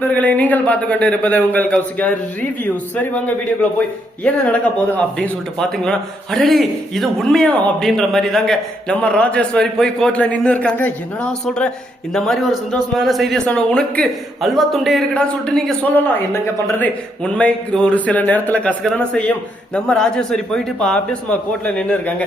நண்பர்களை நீங்கள் பார்த்து கொண்டு இருப்பது உங்கள் கௌசிகா ரிவ்யூ சரி வாங்க வீடியோக்குள்ள போய் என்ன நடக்க போகுது அப்படின்னு சொல்லிட்டு பாத்தீங்களா அடடி இது உண்மையா அப்படின்ற மாதிரி தாங்க நம்ம ராஜேஸ்வரி போய் கோர்ட்ல நின்று இருக்காங்க. என்னடா சொல்ற? இந்த மாதிரி ஒரு சந்தோஷமான செய்தியை சொன்ன உனக்கு அல்வா துண்டே இருக்குடான்னு சொல்லிட்டு நீங்க சொல்லலாம். என்னங்க பண்றது? உண்மை ஒரு சில நேரத்துல கசக்க தானே செய்யும். நம்ம ராஜேஸ்வரி போயிட்டு இப்போ அப்படியே சும்மா கோர்ட்ல நின்று இருக்காங்க.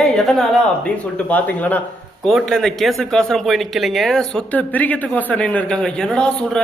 ஏன் எதனால அப்படின்னு சொல்லிட்டு பாத்தீங்களன்னா கோர்ட்ல இந்த கேஸுக்கோசரம் போய் நிக்கலைங்க. சொத்தை பிரிக்கிறதுக்கோசரம் நின்று இருக்காங்க. என்னடா சொல்ற?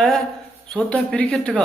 சொத்தை பிரிக்கிறதுக்கா?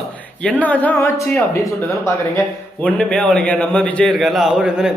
என்னதான் ஆச்சு அப்படின்னு சொல்லிட்டு தானே பாக்குறீங்க. ஒண்ணுமே அவளுங்க நம்ம விஜய் இருக்கார்ல அவர் வந்து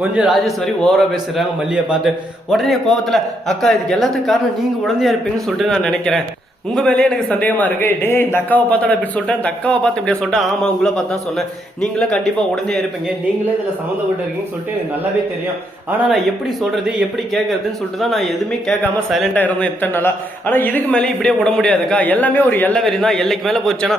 கொஞ்சம் ராஜேஸ்வரி ஓவரா பேசுறாங்க மல்லியை பார்த்து. உடனே கோபத்துல அக்கா இதுக்கு எல்லாத்துக்கும் காரணம் நீங்க உடனே இருப்பீங்கன்னு சொல்லிட்டு நான் நினைக்கிறேன். உங்கள் மேலேயே எனக்கு சந்தேகமாக இருக்குது டேய் இந்த அக்காவை பார்த்தா இப்படி சொல்லிட்டேன். இந்த அக்காவை பார்த்து இப்படி சொல்லிட்டேன். ஆமாம் உங்களை பார்த்து தான் சொன்னேன். நீங்களே கண்டிப்பாக உடஞ்சே இருப்பீங்க. நீங்களே இதில் சம்மந்தப்பட்டு இருக்கீங்கன்னு சொல்லிட்டு எனக்கு நல்லாவே தெரியும். ஆனால் நான் எப்படி சொல்கிறது எப்படி கேட்கறதுன்னு சொல்லிட்டு தான் நான் எதுவுமே கேட்காம சைலண்டாக இருந்தேன் எத்தனை நாளாக ஆனால் இதுக்கு மேலே இப்படியே விட முடியாதுக்கா. எல்லாமே ஒரு எல்லை வெறி தான். எல்லைக்கு மேலே போச்சுன்னா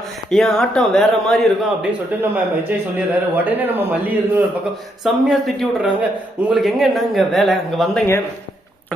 என் ஆட்டம் வேற மாதிரி இருக்கும் அப்படின்னு சொல்லிட்டு நம்ம விஜய் சொல்லிடுறாரு. உடனே நம்ம மல்லி இருந்து ஒரு பக்கம் செம்மையாக திட்டி விட்றாங்க உங்களுக்கு எங்க என்னங்க வேலை? இங்கே வந்தங்க.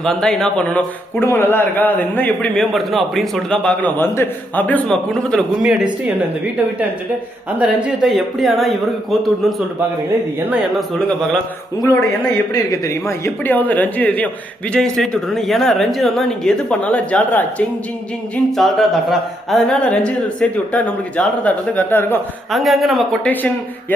வந்தால் என்ன பண்ணணும்? குடும்பம் நல்லா இருக்கா? அதை இன்னும் எப்படி மேம்படுத்தணும் அப்படின்னு சொல்லிட்டு தான் பார்க்கணும். வந்து அப்படியே சும்மா குடும்பத்தில் கும்மி அடிச்சுட்டு என்ன இந்த வீட்டை விட்டு அனுப்பிச்சிட்டு அந்த ரஞ்சிதத்தை எப்படி ஆனா இவருக்கு கோத்து விடணும்னு சொல்லிட்டு பார்க்குறீங்களே? இது என்ன என்ன சொல்லுங்க பார்க்கலாம். உங்களோட எண்ணம் எப்படி இருக்கு தெரியுமா? எப்படியாவது ரஞ்சிதையும் விஜய் சேர்த்து விட்டுருணும் ஏன்னா ரஞ்சிதம் தான் நீங்கள் எது பண்ணாலும் ஜால்ரா ஜிங் ஜிங் ஜிங் ஜிங் ஜால்ரா தட்டுறா அதனால ரஞ்சிதத்தை சேர்த்து விட்டா நம்மளுக்கு ஜால்ரா தட்டுறது கரெக்டாக இருக்கும். அங்கங்கே நம்ம கொட்டேஷன்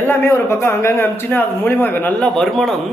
எல்லாமே ஒரு பக்கம் அங்கங்கே அனுப்பிச்சுன்னா அது மூலியமாக நல்ல வருமானம்.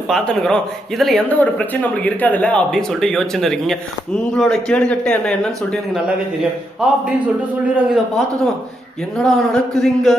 பார்த்துனுக்குறோம் இதில் எந்த ஒரு பிரச்சனை நம்மளுக்கு இருக்காதுல்ல? அப்படின்னு சொல்லிட்டு யோசனை இருக்கீங்க உங்களோட கேடுகட்ட என்ன என்னன்னு சொல்லிட்டு எனக்கு நல்லாவே தெரியும். அப்படின்னு சொல்லிட்டு சொல்லிடுறாங்க. இதை பார்த்ததும் என்னடா நடக்குதுங்க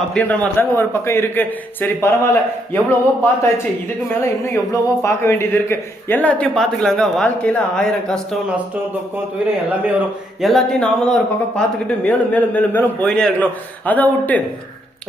அப்படின்ற மாதிரி தாங்க ஒரு பக்கம் இருக்கு. சரி பரவாயில்ல. எவ்வளவோ பார்த்தாச்சு. இதுக்கு மேல இன்னும் எவ்வளவோ பார்க்க வேண்டியது இருக்கு. எல்லாத்தையும் பார்த்துக்கலாங்க. வாழ்க்கையில ஆயிரம் கஷ்டம் நஷ்டம் துக்கம் துயரம் எல்லாமே வரும். எல்லாத்தையும் நாம தான் ஒரு பக்கம் பார்த்துக்கிட்டு மேலும் மேலும் மேலும் மேலும் போயினே இருக்கணும். அதை விட்டு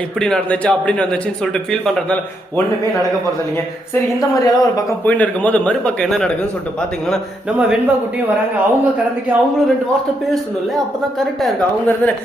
இப்படி நடந்துச்சு அப்படி நடந்துச்சுன்னு சொல்லிட்டு ஃபீல் பண்ணுறதுனால ஒன்றுமே நடக்க போகிறது இல்லைங்க. சரி இந்த மாதிரியெல்லாம் ஒரு பக்கம் போயின்னு இருக்கும்போது மறுபக்கம் என்ன நடக்குதுன்னு சொல்லிட்டு பார்த்தீங்கன்னா நம்ம வெண்பா குட்டியும் வராங்க. அவங்க கிளம்பிக்கு அவங்களும் ரெண்டு வார்த்தை பேசணும்ல அப்போ தான் கரெக்டாக இருக்கும். அவங்க இருந்து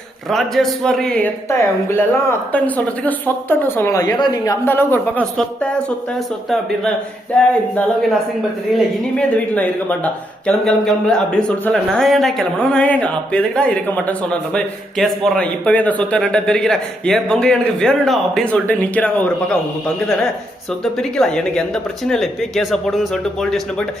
ராஜேஸ்வரி எத்தை உங்களெல்லாம் அத்தைன்னு சொல்கிறதுக்கு சொத்தன்னு சொல்லலாம். ஏன்னா நீங்கள் அந்த அளவுக்கு ஒரு பக்கம் சொத்தை சொத்தை சொத்தை அப்படின்னா டேய், இந்த அளவுக்கு நான் அசிங்கப்படுத்துறீங்களா இனிமே இந்த வீட்டில் நான் இருக்க மாட்டான். கிளம்பு கிளம்பு கிளம்பு அப்படின்னு சொல்லிட்டு சொல்ல நான் ஏன்டா கிளம்பணும்? நான் ஏங்க அப்போ எதுக்குடா இருக்க மாட்டேன்னு சொன்ன மாதிரி கேஸ் போடுறேன் இப்போவே அந்த சொத்தை ரெண்டாக பிரிக்கிறேன். ஏன் பங்கு எனக்கு வேணும்டா அப்படின்னு சொல்லிட்டு நிக்கிறாங்க ஒரு பக்கம். உங்க பங்கு தானே? சொத்தை பிரிக்கலாம். எனக்கு எந்த பிரச்சனையும் இல்லை. இப்போயே கேஸை போடுங்கன்னு சொல்லிட்டு போலீஸ் ஸ்டேஷனில் போயிட்டு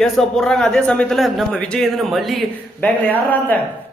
கேஸை போடுறாங்க. அதே சமயத்தில் நம்ம விஜய் எதுன்னு மல்லிகை பேக்ல யாரா இருந்தேன்?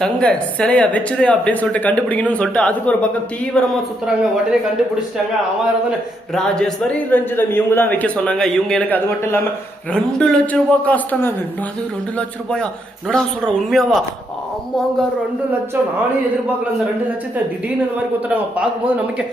தங்க சிலைய வச்சது அப்படின்னு சொல்லிட்டு கண்டுபிடிக்கணும்னு சொல்லிட்டு அதுக்கு ஒரு பக்கம் தீவிரமா சுத்துறாங்க. உடனே கண்டுபிடிச்சிட்டாங்க. அவன் ராஜேஸ்வரி ரஞ்சிதம் இவங்க தான் வைக்க சொன்னாங்க. இவங்க எனக்கு அது மட்டும் இல்லாம ரெண்டு லட்சம் ரூபாய் காசு தானே? என்னது ரெண்டு லட்சம் ரூபாயா? என்னடா சொல்ற உண்மையாவா? ஆமாங்க ரெண்டு லட்சம். நானே எதிர்பார்க்கல. அந்த ரெண்டு லட்சத்தை திடீர்னு இந்த மாதிரி கொடுத்துட்டாங்க. பார்க்கும்போது நமக்கு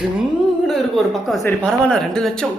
டிங்குன்னு இருக்கு ஒரு பக்கம். சரி பரவாயில்ல ரெண்டு லட்சம்.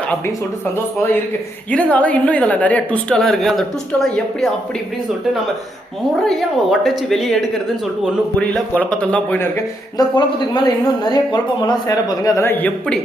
அப்படின்னு சொல்லிட்டு சந்தோஷமா தான் இருக்கு. இருந்தாலும் இன்னும் இதுல நிறைய ட்விஸ்டெல்லாம் இருக்கு. அந்த ட்விஸ்டெல்லாம் எப்படி அப்படி இப்படின்னு சொல்லிட்டு நம்ம முறையா உடச்சி வெளியே எடுக்கிறதுன்னு சொல்லிட்டு ஒன்றும் புரியல. குழப்பத்தில் தான் போயின்னு இருக்கு. இந்த குழப்பத்துக்கு மேல இன்னும் நிறைய குழப்பமெல்லாம் சேர போதுங்க அதெல்லாம் எப்படி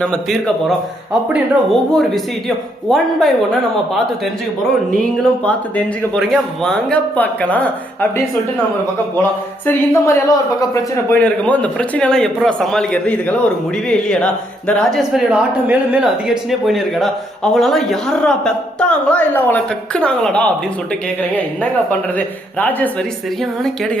நம்ம தீர்க்க போகிறோம் அப்படின்ற ஒவ்வொரு விஷயத்தையும் ஒன் பை ஒன்னாக நம்ம பார்த்து தெரிஞ்சுக்க போகிறோம் நீங்களும் பார்த்து தெரிஞ்சுக்க போகிறீங்க வாங்க பார்க்கலாம். அப்படின்னு சொல்லிட்டு நம்ம ஒரு பக்கம் போகலாம் சரி இந்த மாதிரி எல்லாம் ஒரு பக்கம் பிரச்சனை போயின்னு இருக்கும்போது இந்த பிரச்சனையெல்லாம் எப்படா சமாளிக்கிறது? இதுக்கெல்லாம் ஒரு முடிவே இல்லையடா. இந்த ராஜேஸ்வரியோட ஆட்டம் மேலும் மேலும் அதிகரிச்சுனே போயின்னு இருக்கடா. அவளெல்லாம் யாரா பெத்தாங்களா இல்லை அவளை கக்குனாங்களாடா? அப்படின்னு சொல்லிட்டு கேட்குறீங்க என்னங்க பண்ணுறது ராஜேஸ்வரி சரியான கேடு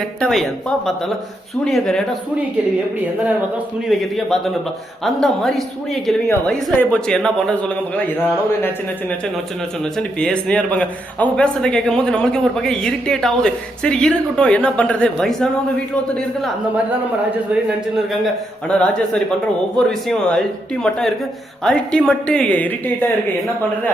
எட்டவை எப்போ பார்த்தாலும் சூனிய கரையாட்டா சூனிய கேள்வி எப்படி எந்த நேரம் பார்த்தாலும் சூனி வைக்கிறதுக்கே பார்த்துன்னு இருப்பான். அந்த மாதிரி சூனிய கேள்விங்க வயசாகி போச்சு. என்ன பண்ணுறது சொல்லுங்க பார்க்கலாம் இதான ஒரு நச்சு நச்சு நச்சு நொச்சு நொச்சு நொச்சுன்னு பேசினே இருப்பாங்க. அவங்க பேசுறதை கேட்கும் போது நம்மளுக்கே ஒரு பக்கம் இரிட்டேட் ஆகுது. சரி இருக்கட்டும். என்ன பண்றது? வயசானவங்க வீட்டில் ஒருத்தர் இருக்குல்ல அந்த மாதிரி தான் நம்ம ராஜேஸ்வரி நினைச்சுன்னு இருக்காங்க. ஆனா ராஜேஸ்வரி பண்ற ஒவ்வொரு விஷயம் அல்டிமேட்டாக இருக்கு. அல்டிமேட்டு இரிட்டேட்டா இருக்கு. என்ன பண்றது?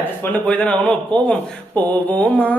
அட்ஜஸ்ட் பண்ணி போய் தானே ஆகணும். போவோம். போவோமா?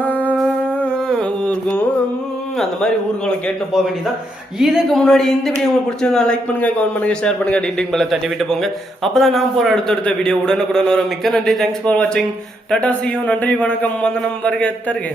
ஊர்கோம். அந்த மாதிரி ஊர்கோலம் கேட்டு போக வேண்டியதான் இதுக்கு முன்னாடி இந்த வீடியோ உங்களுக்கு பிடிச்சிருந்தா லைக் பண்ணுங்க கமெண்ட் பண்ணுங்க ஷேர் பண்ணுங்க டிண்டிங் பெல்ல தட்டி விட்டு போங்க. அப்பதான் நான் போற அடுத்தடுத்த வீடியோ உடனுக்குடன் வரும். மிக்க நன்றி. தேங்க்ஸ் ஃபார் வாட்சிங் டாடா சியூ நன்றி வணக்கம். வந்தனம் வருக தருக.